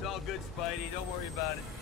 It's all good, Spidey. Don't worry about it.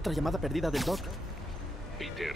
Otra llamada perdida del Doc. Peter,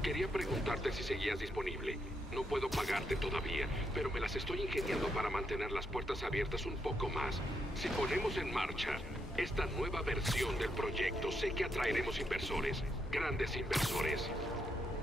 quería preguntarte si seguías disponible. No puedo pagarte todavía, pero me las estoy ingeniando para mantener las puertas abiertas un poco más. Si ponemos en marcha esta nueva versión del proyecto, sé que atraeremos inversores, grandes inversores.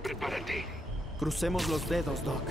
Prepárate. Crucemos los dedos, Doc.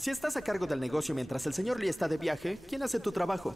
Si estás a cargo del negocio mientras el señor Lee está de viaje, ¿quién hace tu trabajo?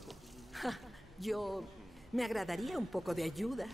yo me agradaría un poco de ayuda.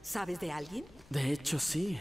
¿Sabes de alguien? De hecho, sí.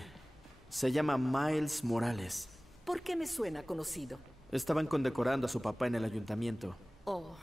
Se llama Miles Morales. ¿Por qué me suena conocido? Estaban condecorando a su papá en el ayuntamiento. Oh,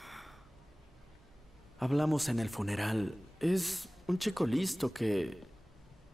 Hablamos en el funeral. Es un chico listo que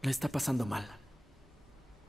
le está pasando mal.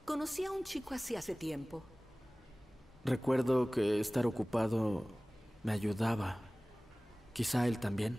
conocí a un chico así hace tiempo. Recuerdo que estar ocupado me ayudaba. Quizá él también.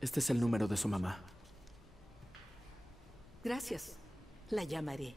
Este es el número de su mamá. Gracias. La llamaré.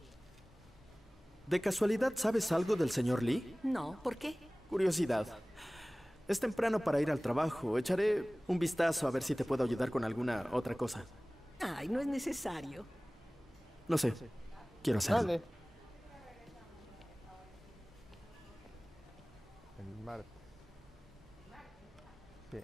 ¿De casualidad sabes algo del señor Lee? No, ¿por qué? Curiosidad. Es temprano para ir al trabajo. Echaré un vistazo a ver si te puedo ayudar con alguna otra cosa. Ay, no es necesario. No sé. Quiero hacerlo. Dale.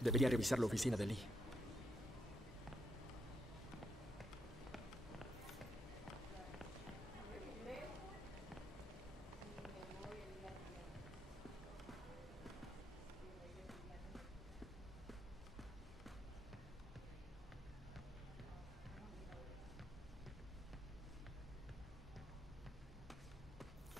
Debería revisar la oficina de Lee.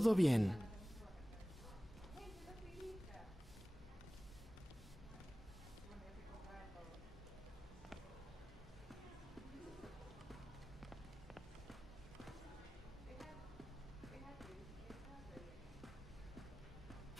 Todo bien.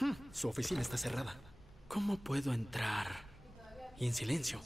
Hmm, Su oficina está cerrada. ¿Cómo puedo entrar? Y en silencio.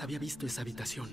Había visto esa habitación.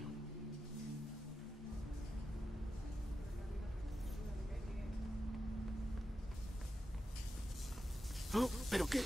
Oh, ¿pero qué?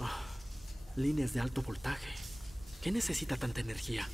Ah, líneas de alto voltaje. ¿Qué necesita tanta energía?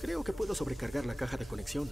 Creo que puedo sobrecargar la caja de conexión.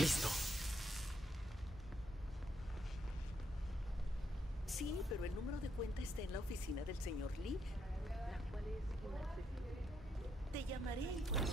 Listo. Sí, pero el número de cuenta está en la oficina del señor Lee, la cual es inaccesible. Te llamaré cuando...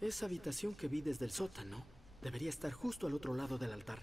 Esa habitación que vi desde el sótano debería estar justo al otro lado del altar.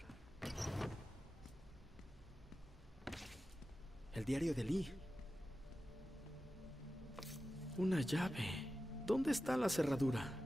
El diario de Lee. Una llave. ¿Dónde está la cerradura?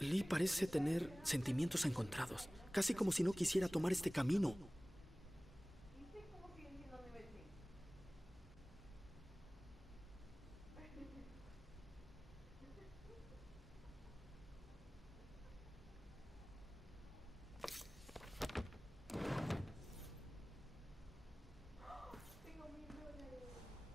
Lee parece tener sentimientos encontrados, casi como si no quisiera tomar este camino.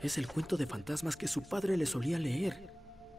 Es el cuento de fantasmas que su padre le solía leer,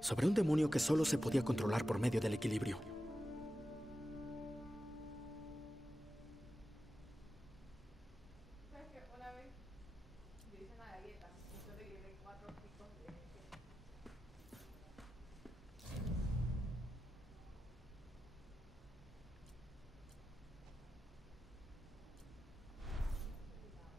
sobre un demonio que solo se podía controlar por medio del equilibrio.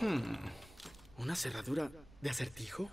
Hmm. ¿Una cerradura de acertijo?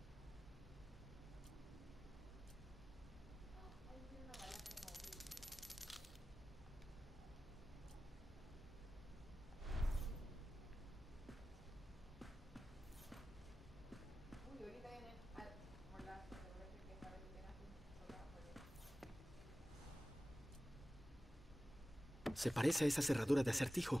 Se parece a esa cerradura de acertijo.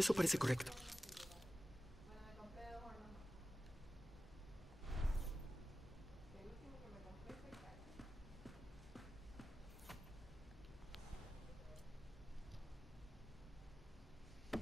Eso parece correcto.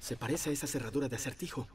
Se parece a esa cerradura de acertijo.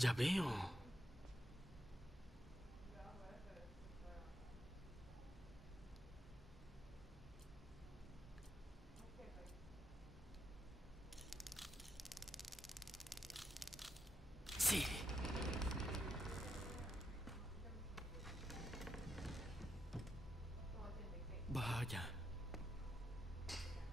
já veio.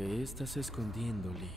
que estás escondiendo, Lee?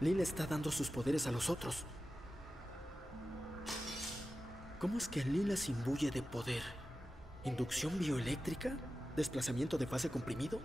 Lee le está dando sus poderes a los otros. ¿Cómo es que Lee las imbuye de poder? ¿Inducción bioeléctrica? ¿Desplazamiento de fase comprimido?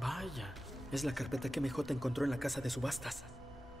Vaya, es la carpeta que MJ encontró en la casa de subastas.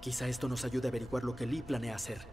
Quizá esto nos ayude a averiguar lo que Lee planea hacer.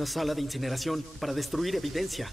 Una sala de incineración para destruir evidencia.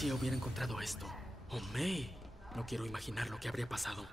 Policía hubiera encontrado esto, o May, no quiero imaginar lo que habría pasado.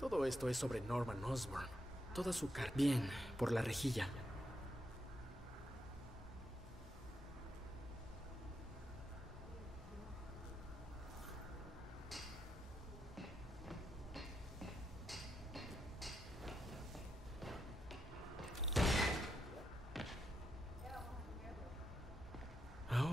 Todo esto es sobre Norman Osborn. Toda su car... Bien, por la rejilla.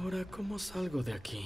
Ahora, ¿cómo salgo de aquí?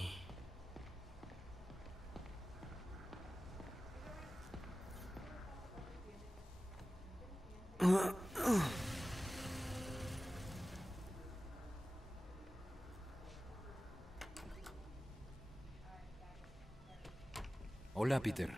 Hola, Peter.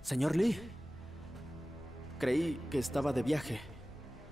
Señor Lee. Creí que estaba de viaje.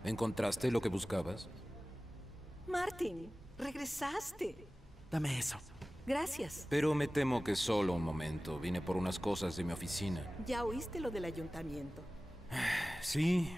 ¿Encontraste lo que buscabas? Martin, regresaste. Dame eso. Gracias. Pero me temo que solo un momento. Vine por unas cosas de mi oficina. Ya oíste lo del ayuntamiento. Sí.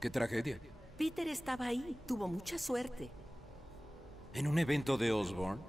Qué tragedia. Peter estaba ahí. Tuvo mucha suerte. ¿En un evento de Osborne?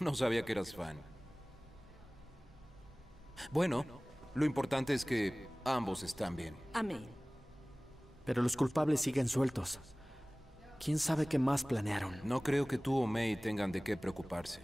No sabía que eras fan. Bueno, lo importante es que ambos están bien. Amén. Pero los culpables siguen sueltos. ¿Quién sabe qué más planearon? No creo que tú o May tengan de qué preocuparse.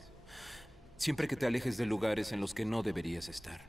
Siempre que te alejes de lugares en los que no deberías estar.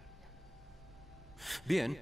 Bien,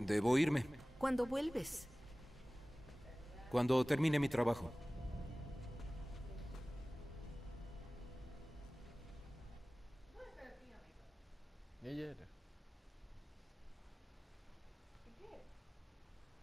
debo irme. Cuando vuelves, Cuando termine mi trabajo. Ella era.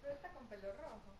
Pero está con pelo rojo.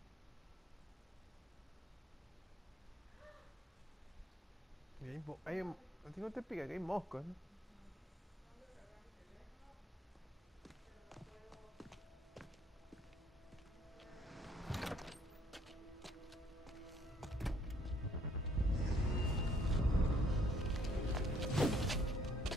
Y hay hay- a ti no te pica que hay moscos, ¿no?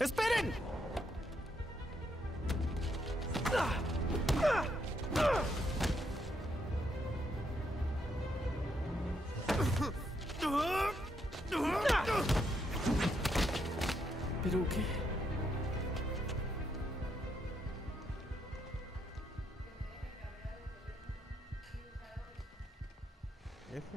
¡Esperen!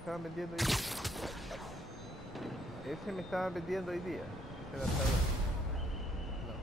Estaban vendiendo hoy día. Ese me estaban vendiendo hoy día. Ese adaptador. No.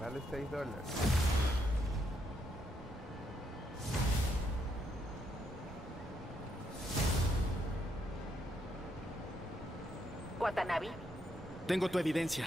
Vale 6 dólares. Watanabe, Tengo tu evidencia.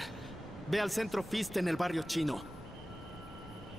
Ve al centro Fist en el barrio chino.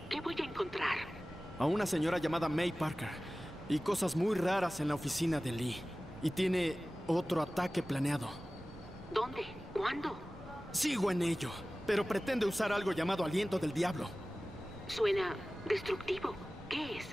¿qué voy a encontrar? A una señora llamada May Parker. Y cosas muy raras en la oficina de Lee. Y tiene otro ataque planeado. ¿Dónde? ¿Cuándo? Sigo en ello, pero pretende usar algo llamado aliento del diablo. Suena destructivo. ¿Qué es?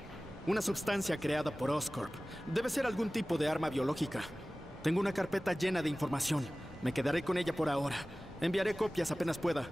Una sustancia creada por Oscorp. Debe ser algún tipo de arma biológica. Tengo una carpeta llena de información. Me quedaré con ella por ahora. Enviaré copias apenas pueda.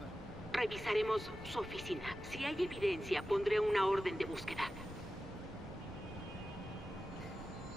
Revisaremos su oficina. Si hay evidencia, pondré una orden de búsqueda.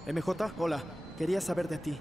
MJ, hola. Quería saber de ti.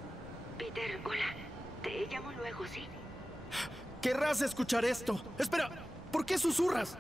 Peter, hola. Te llamo luego, ¿sí? Querrás escuchar esto. Espera, ¿por qué susurras?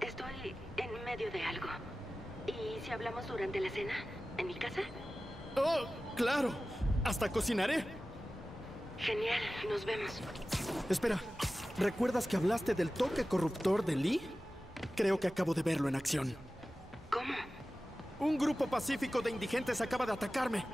Estoy en medio de algo. ¿Y si hablamos durante la cena? ¿En mi casa? Oh, claro. Hasta cocinaré. Genial, nos vemos. Espera, ¿recuerdas que hablaste del toque corruptor de Lee? Creo que acabo de verlo en acción. ¿Cómo? Un grupo pacífico de indigentes acaba de atacarme.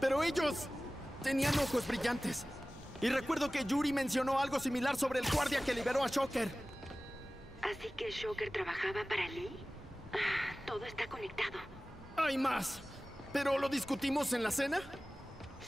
Pero ellos tenían ojos brillantes. Y recuerdo que Yuri mencionó algo similar sobre el guardia que liberó a Shocker. ¿Así que Shocker trabajaba para Lee? Ah, todo está conectado. Hay más. ¿Pero lo discutimos en la cena?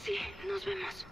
Sí, nos vemos.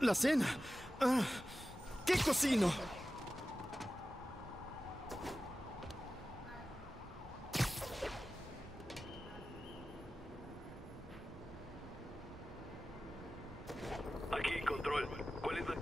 La cena. Ah, ¿Qué cocino? Aquí, control. ¿Cuál es la...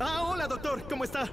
Ah, hola, doctor. ¿Cómo está?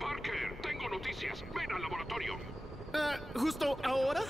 Parker, tengo noticias. Ven al laboratorio. Ah, ¿Justo ahora?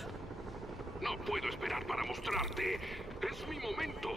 No puedo esperar para mostrarte. Es mi momento.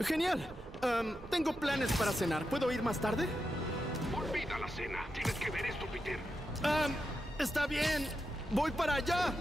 Genial. Am, tengo planes para cenar. ¿Puedo ir más tarde? Olvida la cena. Tienes que ver esto, Peter. Am, está bien. Voy para allá.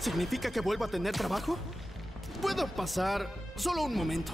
¿Significa que vuelvo a tener trabajo? Puedo pasar solo un momento.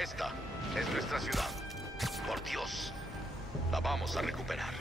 Esta es nuestra ciudad. Por Dios, la vamos a recuperar.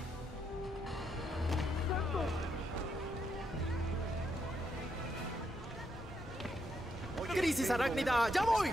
¡Crisis arácnida! ¡Ya voy!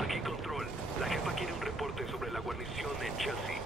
Aquí, control. La jefa quiere un reporte sobre la guarnición en Chelsea.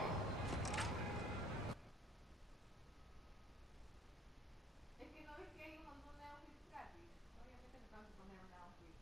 Es que no ves que hay un montón de outfits gratis. Obviamente me tengo que poner un outfit.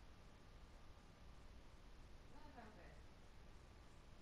¿Dónde están ustedes?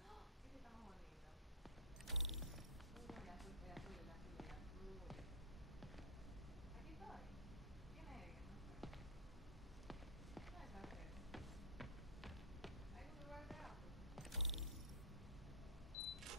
No, este está más bonito. Uy, el azul, el azul, el azul, el azul. Aquí estoy. ¿Quién es? No sé. ¿Dónde están ustedes? ¿Hay un lugar de outfit?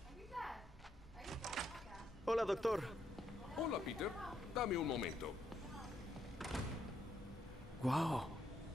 Aquí estás. Ahí estás, acá. Hola, doctor. Hola, Peter. Dame un momento. Wow.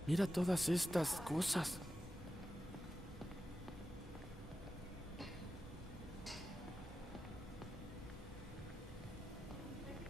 Mira todas estas cosas.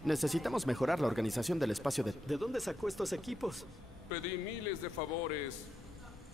Necesitamos mejorar la organización del espacio de... ¿De dónde sacó estos equipos? Pedí miles de favores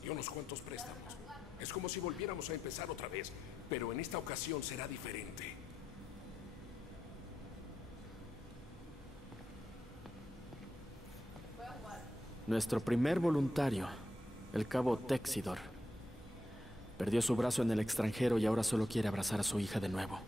y unos cuantos préstamos. Es como si volviéramos a empezar otra vez, pero en esta ocasión será diferente. Nuestro primer voluntario, el cabo Texidor. Perdió su brazo en el extranjero y ahora solo quiere abrazar a su hija de nuevo.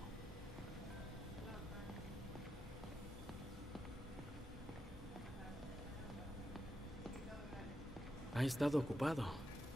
Ha estado ocupado.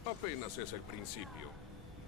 Apenas es el principio.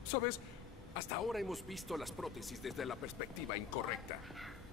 ¿Sabes? Hasta ahora hemos visto las prótesis desde la perspectiva incorrecta.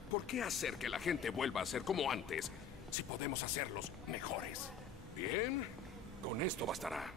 ¿Por qué hacer que la gente vuelva a ser como antes si podemos hacerlos mejores? Bien, con esto bastará.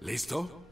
¿Listo?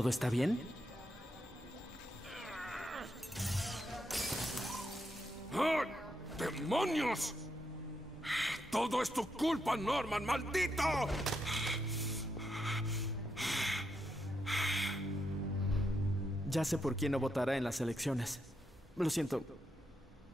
¿Todo está bien? ¡Ah! ¡Demonios! Todo es tu culpa, Norman, maldito. Ya sé por quién no votará en las elecciones. Lo siento.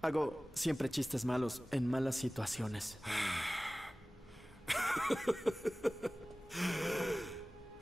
Hago siempre chistes malos en malas situaciones.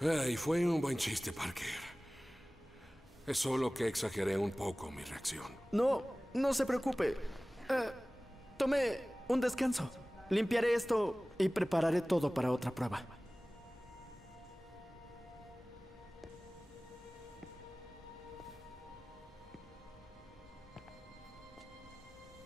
Ay, fue un buen chiste, Parker. Es solo que exageré un poco mi reacción. No, no se preocupe. Eh, tome un descanso. Limpiaré esto y prepararé todo para otra prueba.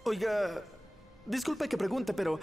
Oiga, disculpe que pregunte, pero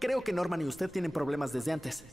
creo que Norman y usted tienen problemas desde antes.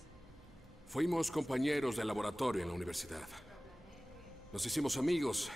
Fuimos compañeros de laboratorio en la universidad. Nos hicimos amigos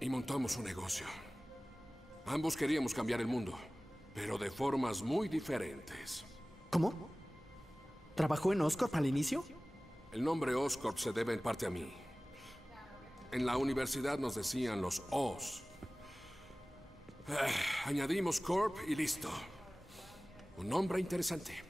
y montamos un negocio. Ambos queríamos cambiar el mundo, pero de formas muy diferentes. ¿Cómo? ¿Trabajó en Oscorp al inicio? El nombre Oscorp se debe en parte a mí. En la universidad nos decían los Os. Eh, añadimos Corp y listo. Un nombre interesante.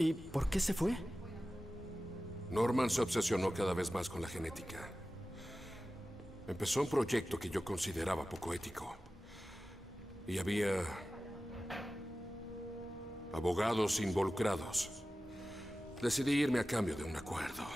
¿Y por qué se fue? Norman se obsesionó cada vez más con la genética. Empezó un proyecto que yo consideraba poco ético. Y había abogados involucrados. Decidí irme a cambio de un acuerdo.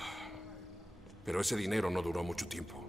Pero ese dinero no duró mucho tiempo.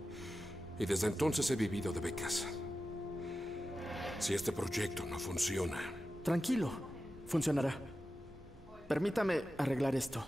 Y desde entonces he vivido de becas. Si este proyecto no funciona, Tranquilo, funcionará. Permítame arreglar esto.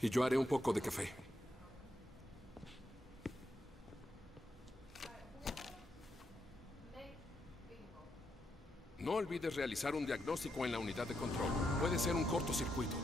y yo haré un poco de café. No olvides realizar un diagnóstico en la unidad de control. Puede ser un cortocircuito.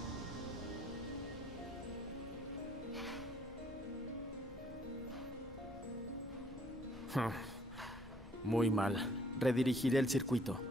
Muy mal. Redirigiré el circuito.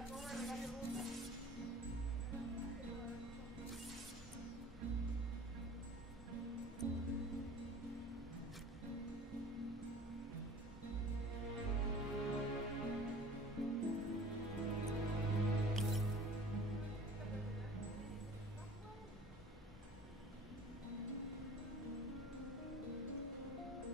like, oh, I'm like,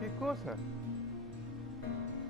¿Qué cosa?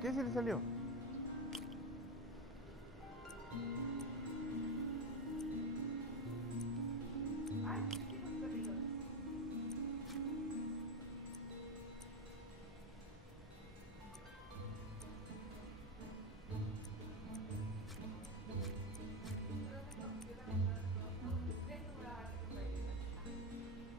¿Qué se le salió?